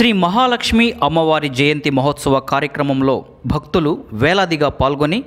శ్రీ మహాలక్ష్మి అమ్మవారి జయంతి మహోత్సవ కార్యక్రమంలో భక్తులు వేలాదిగా పాల్గొని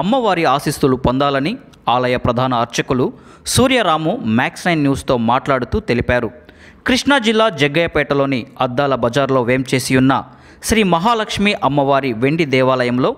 అమ్మవారి ఆశీస్సులు పొందాలని ఆలయ ప్రధాన అర్చకులు సూర్యరాము మ్యాక్స్ నైన్ న్యూస్తో మాట్లాడుతూ తెలిపారు. కృష్ణా జిల్లా జగ్గయ్యపేటలోని అద్దాల బజార్లో వేంచేసి ఉన్న శ్రీ మహాలక్ష్మి అమ్మవారి వెండి దేవాలయంలో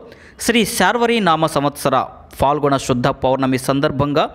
శ్రీ శార్వరి నామ సంవత్సర ఫాల్గుణ శుద్ధ పౌర్ణమి సందర్భంగా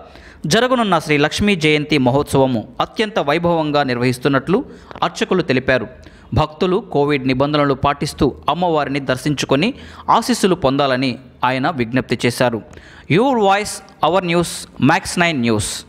జరగనున్న శ్రీ లక్ష్మీ జయంతి మహోత్సవము అత్యంత వైభవంగా నిర్వహిస్తున్నట్లు అర్చకులు తెలిపారు. భక్తులు కోవిడ్ నిబంధనలు పాటిస్తూ అమ్మవారిని దర్శించుకొని ఆశీస్సులు పొందాలని ఆయన విజ్ఞప్తి చేశారు. Your voice our news Max nine news.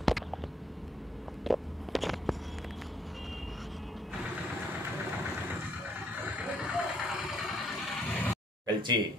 కలిసి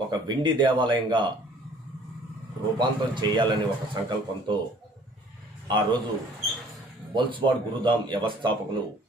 ఒక వెండి దేవాలయంగా రూపాంతరం చేయాలని ఒక సంకల్పంతో ఆ రోజు బొల్స్వాడ్ గురుధామ్ వ్యవస్థాపకులు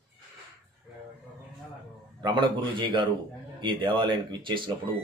రమణ గురూజీ గారు ఈ దేవాలయానికి విచ్చేసినప్పుడు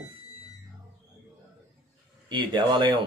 ఈ దేవాలయం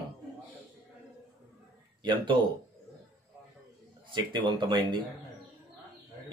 ఎంతో శక్తివంతమైంది.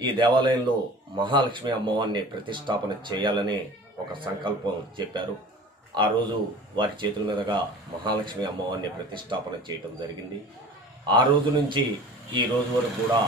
ఈ దేవాలయంలో మహాలక్ష్మి అమ్మవారిని ప్రతిష్టాపన చేయాలని ఒక సంకల్పం చెప్పారు. ఆ రోజు వారి చేతుల మీదుగా మహాలక్ష్మి అమ్మవారిని ప్రతిష్టాపన చేయటం జరిగింది. ఆ రోజు నుంచి ఈ రోజు వరకు కూడా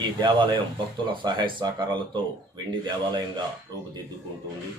ఈ దేవాలయం భక్తుల సహాయ సహకారాలతో వెండి దేవాలయంగా రూపుదిద్దుకుంటుంది.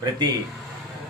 ప్రతి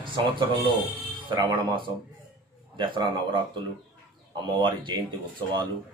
సంవత్సరంలో శ్రావణ మాసం దసరా నవరాత్రులు అమ్మవారి జయంతి ఉత్సవాలు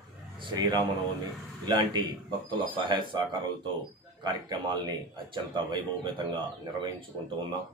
శ్రీరామనవమి ఇలాంటి భక్తుల సహాయ సహకారాలతో కార్యక్రమాల్ని అత్యంత వైభవగతంగా నిర్వహించుకుంటూ ఉన్నాం.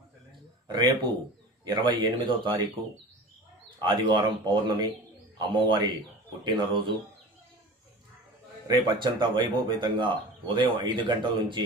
రేపు ఇరవై ఎనిమిదో తారీఖు ఆదివారం పౌర్ణమి అమ్మవారి పుట్టినరోజు. రేపు అత్యంత వైభవపేతంగా ఉదయం ఐదు గంటల నుంచి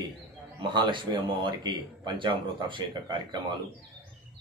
మహాలక్ష్మి అమ్మవారికి పంచామృతాభిషేక కార్యక్రమాలు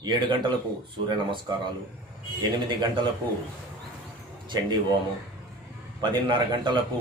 ఏడు గంటలకు సూర్య నమస్కారాలు ఎనిమిది గంటలకు చండీ హోమం పదిన్నర గంటలకు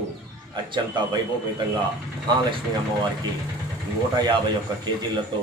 అత్యంత వైభవపేతంగా మహాలక్ష్మి అమ్మవారికి నూట యాభై ఒక్క కేజీలతో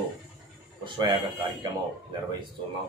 పుష్పయాగ కార్యక్రమం నిర్వహిస్తున్నాం.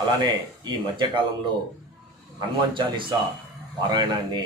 అలానే ఈ మధ్యకాలంలో హనుమాన్ చాలీసా పారాయణాన్ని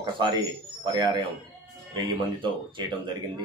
ఒకసారి పర్యాయం వెయ్యి మందితో చేయడం జరిగింది.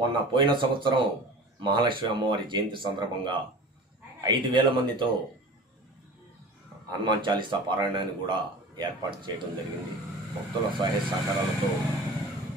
మొన్న పోయిన సంవత్సరం మహాలక్ష్మి అమ్మవారి జయంతి సందర్భంగా ఐదు వేల మందితో హనుమాన్ చాలీసా పారాయణాన్ని కూడా ఏర్పాటు చేయడం జరిగింది. భక్తుల సహాయ సహకారాలతో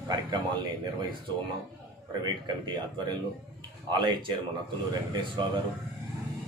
కార్యక్రమాల్ని నిర్వహిస్తూ ఉన్నాం. ప్రైవేట్ కమిటీ ఆధ్వర్యంలో ఆలయ చైర్మన్ అత్తులూరు వెంకటేశ్వరరావు గారు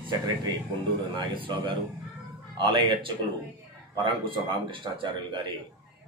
సెక్రటరీ గుండూరు నాగేశ్వరరావు గారు ఆలయ అర్చకులు పరాంకుశం రామకృష్ణాచార్యులు గారి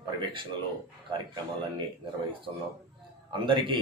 పర్యవేక్షణలో కార్యక్రమాలన్నీ నిర్వహిస్తున్నాం. అందరికీ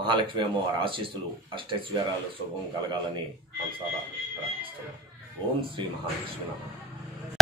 మహాలక్ష్మి అమ్మవారి ఆశీస్సులు అష్టైశ్వర్యాలు శుభం కలగాలని మనసారా ప్రార్థిస్తున్నాం. ఓం శ్రీ మహాలక్ష్మి నమః.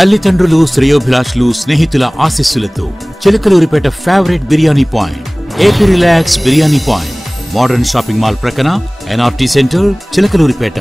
తల్లిదండ్రులు శ్రేయోభిలాషులు స్నేహితుల ఆశీస్సులతో Chilakaluripet favourite biryani point AP relax biryani point modern shopping mall ప్రక్కన ఎన్ఆర్టీ సెంటర్ చిలకలూరిపేట.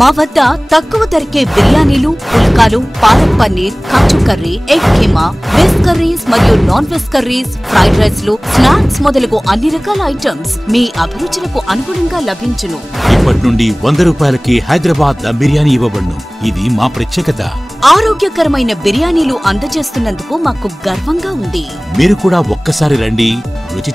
మా వద్ద తక్కువ ధరకే బిర్యానీలు పుల్కాలు palak paneer kaju curry egg keema veg curries మరియు నాన్ వెజ్ కర్రీస్ ఫ్రైడ్ రైస్లు స్నాక్స్ మొదలగు అన్ని రకాల ఐటమ్స్ మీ అభిరుచులకు అనుగుణంగా లభించును. ఇప్పటి నుండి వంద రూపాయలకి హైదరాబాద్ దమ్ బిర్యానీ ఇవ్వబడును. ఇది మా ప్రత్యేకత. ఆరోగ్యకరమైన బిర్యానీలు అందజేస్తున్నందుకు మాకు గర్వంగా ఉంది. మీరు కూడా ఒక్కసారి రండి రుచి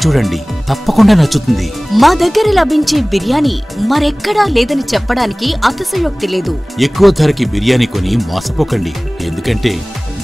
చూడండి తప్పకుండా నచ్చుతుంది. మా దగ్గర లభించే బిర్యానీ మరెక్కడా లేదని చెప్పడానికి అతిశయోక్తి లేదు. ఎక్కువ ధరకి బిర్యానీ కొని మోసపోకండి ఎందుకంటే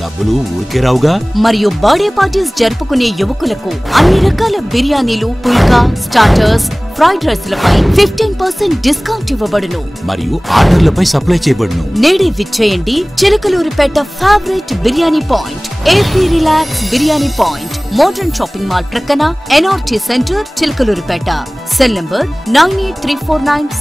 డబ్బులు ఊరికే రావుగా? మరియు బర్త్డే పార్టీస్ జరుపుకునే యువకులకు అన్ని రకాల బిర్యానీలు పుల్కా స్టార్టర్స్ ఫ్రైడ్ రైస్లపై ఫిఫ్టీన్ పర్సెంట్ డిస్కౌంట్ ఇవ్వబడును. మరియు ఆర్డర్లపై సప్లై చేయబడును. నేడే విచ్చేయండి. Chilakaluripet favourite biryani point AP relax biryani point modern shopping mall ప్రక్కన NRT centre Chilakaluripet. Cell number nine eight three four nine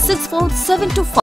six four seven two